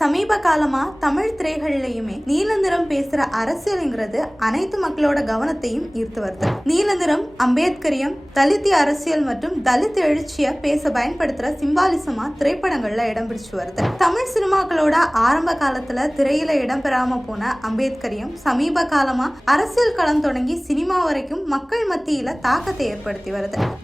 சமீப காலமா தமிழ் திரைகள்லயுமே நீல நிறம் பேசுற அரசியலுங்கிறது அனைத்து மக்களோட கவனத்தையும் ஈர்த்து வருது. நீல நிறம் அம்பேத்கரியம் தலித்திய அரசியல் மற்றும் தலித் எழுச்சிய பேச பயன்படுத்துற சிம்பாலிசமா திரைப்படங்கள்ல இடம் பிடிச்சு வருது. தமிழ் சினிமாக்களோட ஆரம்ப காலத்துல திரையில இடம்பெறாம போன அம்பேத்கரையும் சமீப காலமா அரசியல் களம் தொடங்கி சினிமா வரைக்கும் மக்கள் மத்தியில தாக்கத்தை ஏற்படுத்தி வருது.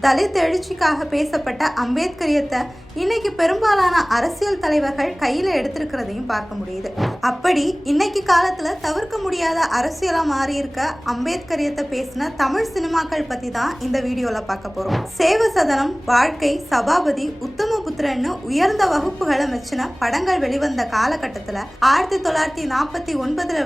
தலித் எழுச்சிக்காக பேசப்பட்ட அம்பேத்கரியத்தை இன்னைக்கு பெரும்பாலான அரசியல் தலைவர்கள் கையில எடுத்திருக்கிறதையும் பார்க்க முடியுது. அப்படி இன்னைக்கு காலத்துல தவிர்க்க முடியாத அரசியலா மாறி இருக்க அம்பேத்கரியத்தை பேசின தமிழ் சினிமாக்கள் பத்தி தான் இந்த வீடியோல பார்க்க போகிறோம் சேவ சதனம் வாழ்க்கை சபாபதி உத்தமபுத்திரன்னு உயர்ந்த வகுப்புகளை வச்சுன படங்கள் வெளிவந்த காலகட்டத்தில் ஆயிரத்தி தொள்ளாயிரத்தி நாற்பத்தி ஒன்பதுல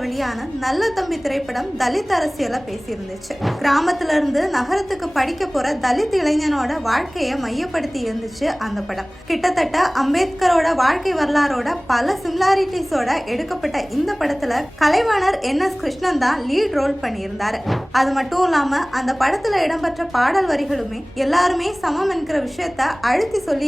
வெளியான நல்ல தம்பி திரைப்படம் தலித் அரசியலை பேசியிருந்துச்சு. கிராமத்துல இருந்து நகரத்துக்கு படிக்க போற தலித் இளைஞனோட வாழ்க்கையை மையப்படுத்தி இருந்துச்சு அந்த படம். கிட்டத்தட்ட அம்பேத்கரோட வாழ்க்கை வரலாறோட பல சிமிலாரிட்டிஸோட எடுக்கப்பட்ட இந்த படத்துல கலைவாணர் என் எஸ் கிருஷ்ணன் தான் லீட் ரோல் பண்ணியிருந்தாரு. அது மட்டும் இல்லாம அந்த படத்துல இடம்பெற்ற பாடல் வரி அதிகாரிகளுமே எல்லாருமே சமம் என்கிற விஷயத்த அழுத்தி சொல்லி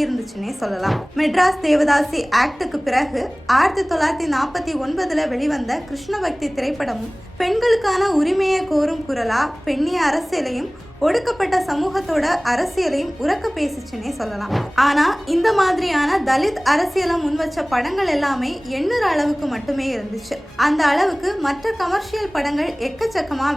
இருந்துச்சுன்னே சொல்லலாம். மெட்ராஸ் தேவதாசி ஆக்டுக்கு பிறகு ஆயிரத்தி தொள்ளாயிரத்தி நாற்பத்தி ஒன்பதுல வெளிவந்த கிருஷ்ண பக்தி திரைப்படமும் பெண்களுக்கான உரிமையை கோரும் குரலா பெண்ணிய அரசியலையும் ஒடுக்கப்பட்ட சமூகத்தோட அரசியலையும் உறக்க பேசிச்சுன்னே சொல்லலாம். ஆனா இந்த மாதிரியான தலித் அரசியலை முன்வச்ச படங்கள் எல்லாமே எண்ணூற அளவுக்கு மட்டுமே இருந்துச்சு. அந்த அளவுக்கு மற்ற கமர்ஷியல் படங்கள் எக்கச்சக்கமா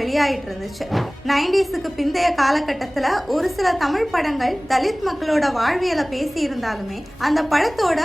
வெளியாயிட்டு இருந்துச்சு. நைன்டிஸுக்கு பிந்தைய காலகட்டத்துல ஒரு சில தமிழ் படங்கள் தலித் மக்களோட வாழ்வியலை பேசி இருந்தாலுமே அந்த படத்தோட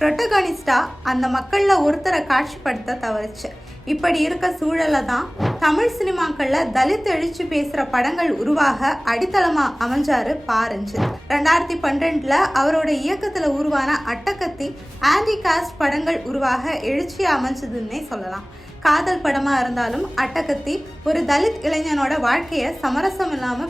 புரொட்டகானிஸ்டா அந்த மக்கள்ல ஒருத்தரை காட்சிப்படுத்த தவறுச்சு. இப்படி இருக்க சூழலை தான் தமிழ் சினிமாக்கள்ல தலித் எழுச்சி பேசுற படங்கள் உருவாக அடித்தளமா அமைஞ்சாரு பாரஞ்சித் ரெண்டாயிரத்தி பன்னெண்டில் அவரோட இயக்கத்துல உருவான அட்டகத்தி ஆன்டி காஸ்ட் படங்கள் உருவாக எழுச்சியா அமைஞ்சதுன்னே சொல்லலாம். காதல் படமா இருந்தாலும் அட்டகத்தி ஒரு தலித் இளைஞனோட வாழ்க்கைய சமரசம் இல்லாம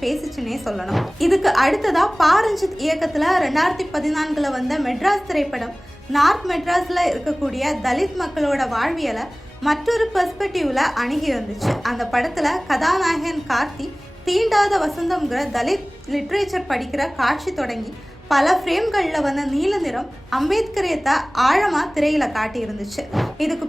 பேசிச்சுன்னே சொல்லணும். இதுக்கு அடுத்ததா பாரஞ்சித் இயக்கத்துல ரெண்டாயிரத்தி பதினான்குல வந்த மெட்ராஸ் திரைப்படம் நார்த் மெட்ராஸ்ல இருக்கக்கூடிய தலித் மக்களோட வாழ்வியலை மற்றொரு பெர்ஸ்பெக்டிவ்ல அணுகி வந்துச்சு. அந்த படத்துல கதாநாயகன் கார்த்தி தீண்டாத வசந்தம்ங்கிற தலித் லிட்ரேச்சர் படிக்கிற காட்சி தொடங்கி பல ஃப்ரேம்களில் வந்த நீல நிறம் அம்பேத்கரியத்தை ஆழமாக திரையில் காட்டி இருந்துச்சு இதுக்கு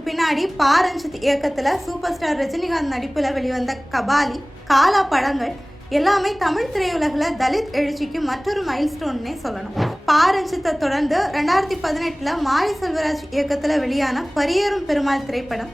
பின்னாடி பாரஞ்சித் இயக்கத்தில் சூப்பர் ஸ்டார் ரஜினிகாந்த் நடிப்பில் வெளிவந்த கபாலி காலா படங்கள் எல்லாமே தமிழ் திரையுலகில் தலித் எழுச்சிக்கு மற்றொரு மைல்ஸ்டோன்னே சொல்லணும். பாரஞ்சித்தை தொடர்ந்து ரெண்டாயிரத்தி பதினெட்டில் மாரி செல்வராஜ் இயக்கத்தில் வெளியான பரியேறும் பெருமாள் திரைப்படம்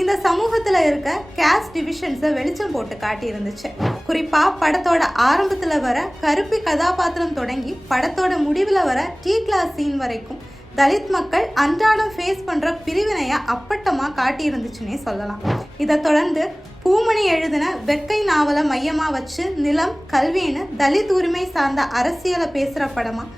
இந்த சமூகத்தில் இருக்க கேஸ்ட் டிவிஷன்ஸை வெளிச்சம் போட்டு காட்டியிருந்துச்சு. குறிப்பாக படத்தோட ஆரம்பத்தில் வர கருப்பி கதாபாத்திரம் தொடங்கி படத்தோட முடிவில் வர டீ கிளாஸ் சீன் வரைக்கும் தலித் மக்கள் அன்றாடம் ஃபேஸ் பண்ணுற பிரிவினையை அப்பட்டமாக காட்டியிருந்துச்சுன்னே சொல்லலாம். இதை தொடர்ந்து பூமணி எழுதின வெக்கை நாவலை மையமாக வச்சு நிலம் கல்வின்னு தலித் உரிமை சார்ந்த அரசியலை பேசுகிற படமாக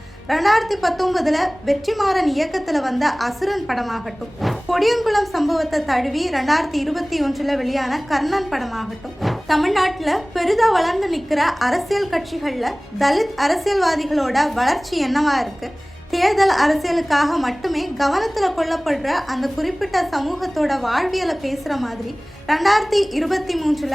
ரெண்டாயிரத்தி பத்தொன்பதுல வெற்றிமாறன் இயக்கத்துல வந்த அசுரன் படமாகட்டும் கொடியங்குளம் சம்பவத்தை தழுவி ரெண்டாயிரத்தி இருபத்தி ஒன்றுல வெளியான கர்ணன் படமாகட்டும் தமிழ்நாட்டில் பெரிதா வளர்ந்து நிற்கிற அரசியல் கட்சிகளில் தலித் அரசியல்வாதிகளோட வளர்ச்சி என்னவா இருக்குது தேர்தல் அரசியலுக்காக மட்டுமே கவனத்தில் கொள்ளப்படுற அந்த குறிப்பிட்ட சமூகத்தோட வாழ்வியலை பேசுகிற மாதிரி ரெண்டாயிரத்தி இருபத்தி மூன்றில்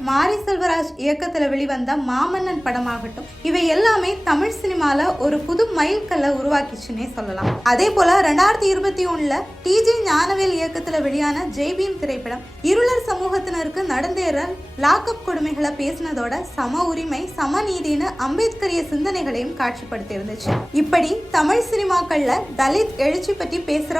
மாரி செல்வராஜ் இயக்கத்தில் வெளிவந்த மாமன்னன் படமாகட்டும் இவை எல்லாமே தமிழ் சினிமாவில் ஒரு புது மைல்கல்லை உருவாக்கிச்சுன்னே சொல்லலாம். அதே போல் ரெண்டாயிரத்தி இருபத்தி ஒன்றில் டிஜே ஞானவேல் இயக்கத்தில் வெளியான ஜெய்பீம் திரைப்படம் இருளர் சமூகத்தினருக்கு நடந்தேற லாக்அப் கொடுமைகளை பேசினதோட சம உரிமை சமநீதினு அம்பேத்கரிய சிந்தனைகளையும் காட்சிப்படுத்தி இருந்துச்சு இப்படி தமிழ் சினிமா சினிமாக்களில் தலித் எழுச்சி பற்றி பேசுகிற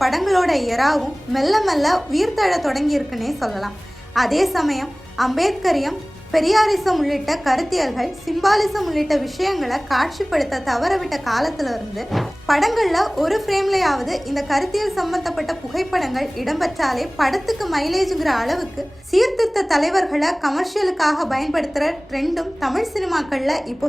படங்களோட எறாவும் மெல்ல மெல்ல உயிர்த்தழ தொடங்கி தொடங்கியிருக்குன்னே சொல்லலாம். அதே சமயம் அம்பேத்கரியம் பெரியாரிசம் உள்ளிட்ட கருத்தியல்கள் சிம்பாலிசம் உள்ளிட்ட விஷயங்களை காட்சிப்படுத்த தவறவிட்ட காலத்திலிருந்து இருந்து ஒரு ஃப்ரேம்லயாவது இந்த கருத்தியல் சம்பந்தப்பட்ட புகைப்படங்கள் இடம்பெற்றாலே படத்துக்கு மைலேஜுங்கிற அளவுக்கு சீர்திருத்த தலைவர்களை கமர்ஷியலுக்காக பயன்படுத்துகிற ட்ரெண்டும் தமிழ் சினிமாக்களில் இப்போ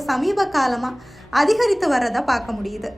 சமீப காலமாக அதிகரித்து வர்றதை பார்க்க முடியுது.